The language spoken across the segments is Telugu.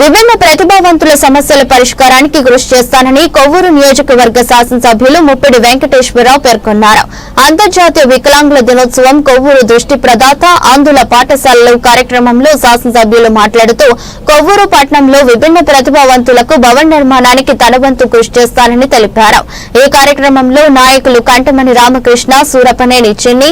విభిన్న ప్రతిభావంతుల సమస్యల పరిష్కారానికి కృషి చేస్తానని కొవ్వూరు నియోజకవర్గ శాసనసభ్యులు ముప్పిడి వెంకటేశ్వరరావు పేర్కొన్నారు. అంతర్జాతీయ వికలాంగుల దినోత్సవం కొవ్వూరు దృష్టి ప్రదాత ఆందుల పాఠశాలలో కార్యక్రమంలో శాసనసభ్యులు మాట్లాడుతూ కొవ్వూరు పట్టణంలో విభిన్న ప్రతిభావంతులకు భవన నిర్మాణానికి తనవంతు కృషి చేస్తానని తెలిపారు. ఈ కార్యక్రమంలో నాయకులు కంటమణి రామకృష్ణ సూరపనేని చిన్ని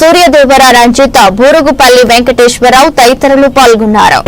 సూర్యదేవర రంజిత బూరుగుపల్లి వెంకటేశ్వరరావు తదితరులు పాల్గొన్నారు.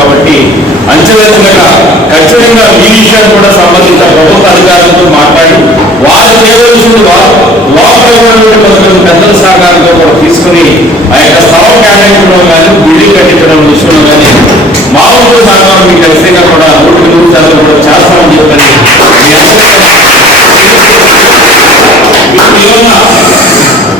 కాబట్టి అంచెలంచెలుగా ఖచ్చితంగా ఈ విషయాన్ని కూడా సంబంధించిన ప్రభుత్వ అధికారులతో మాట్లాడి వారు చేయవలసింది వారు లోపల కొంతమంది పెద్దల సహకారంతో కూడా తీసుకుని ఆ యొక్క స్థలం కేటాయించడం కానీ బిల్డింగ్ కట్టించడం విషయంలో కానీ మా సహకారం మీకు తెలిసేగా కూడా నూటికి నూరు శాతం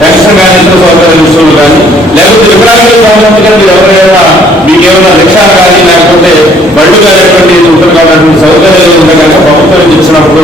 చేద్దాము మేనేజ్మెంట్ సౌకర్యం ఇతర కానీ లేకపోతే వికలాంగుల సంబంధించిన మీరు ఎవరైనా మీకు ఏమైనా రిక్షా కానీ లేకపోతే బళ్ళు కానిటువంటి ఉంటుంది కాబట్టి సౌకర్యాలు ఉంటే కనుక ప్రభుత్వం నుంచి ఇచ్చినప్పుడు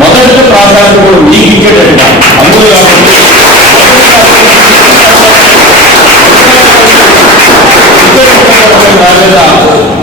మొదటి ప్రాధాన్యత కూడా మీకు ఇచ్చేటట్టు అందులో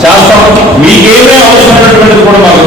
చేస్తాం మీకేమే అవసరమైనటువంటిది కూడా మాకు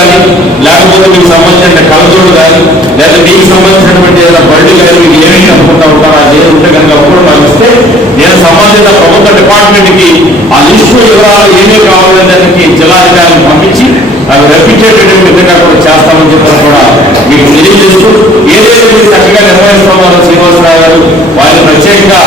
కానీ లేకపోతే మీకు సంబంధించిన కలజోడు కానీ లేదా మీకు సంబంధించినటువంటి ఏదైనా బళ్ళు కానీ మీకు ఏమేమి అనుకుంటా ఉంటారో అది ఏది ఉంటే కనుక అప్పుడు నాకు ఇస్తే నేను సంబంధిత ప్రభుత్వ డిపార్ట్మెంట్కి ఆ లిస్టు వివరాలు ఏమేమి కావాలనే దానికి జిల్లాధికారులను పంపించి అవి రప్పించేటటువంటి విధంగా కూడా చేస్తామని చెప్పి కూడా మీకు తెలియజేస్తూ ఏదైతే మీరు చక్కగా నిర్వహిస్తామో శ్రీనివాసరావు గారు వారిని ప్రత్యేకంగా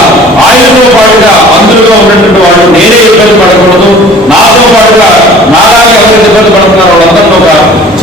ఆయనతో పాటుగా అందులో ఉన్నటువంటి వాళ్ళు నేనే ఇబ్బంది పడకూడదు. నాతో పాటుగా నాలాగా ఎవరైతే ఇబ్బంది పడుతున్నారో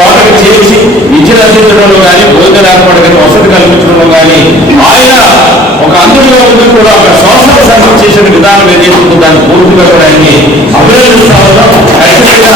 వాళ్ళందరినీ చేసి చేర్చి విద్య అందించడంలో కానీ భోజనం ఏర్పాటు కానీ వసతి కల్పించడంలో కానీ ఆయన ఒక అందులో ఉండి కూడా ఒక సోషల్ సర్వీస్ చేసిన విధానం ఏదైతే దాన్ని పూర్తిగా కూడా ఆయన్ని అభినందిస్తా ఉన్నాం ఖచ్చితంగా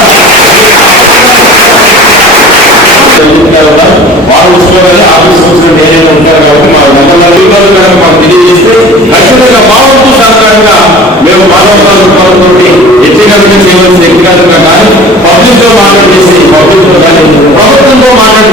వారు ఉద్యోగాలు ఆఫీస్ ఉంటారు కాబట్టి మా మమ్మల్ని అధికారులు మాకు తెలియజేస్తే ఖచ్చితంగా మా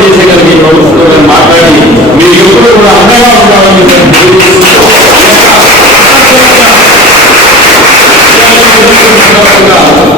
ప్రభుత్వంతో మాట్లాడి చేసే ప్రభుత్వంతో మాట్లాడి మీరు ఎప్పుడు కూడా అందంగా ఉండాలని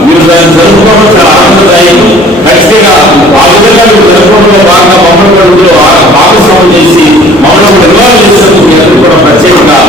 మీరు దాన్ని జరుపుకోవడం చాలా ఆనందదాయకం. ఖచ్చితంగా ఆ విధంగా మీరు జరుపుకోవడంలో భాగంగా మమ్మల్ని కూడా భాగస్వామ్యం చేసి మమ్మల్ని నిర్వహణ చేసినందుకు మీ అందరూ కూడా ప్రత్యేకంగా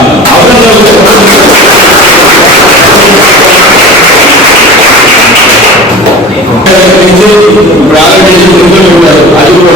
ఇప్పుడు ఆల్రెడీ అది కూడా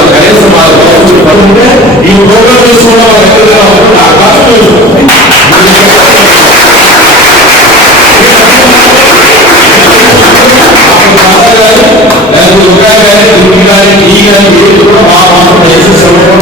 ఎందుకంటే ఈ ప్రోగ్రామ్ తీసుకున్న వాళ్ళు ఎక్కడ కావాలంటే ఆ కాస్ట్ గారు లేకపోతే ఉపాయ గారి దుర్గి గారి ఈ గారి వీళ్ళు కూడా మా మాత్రం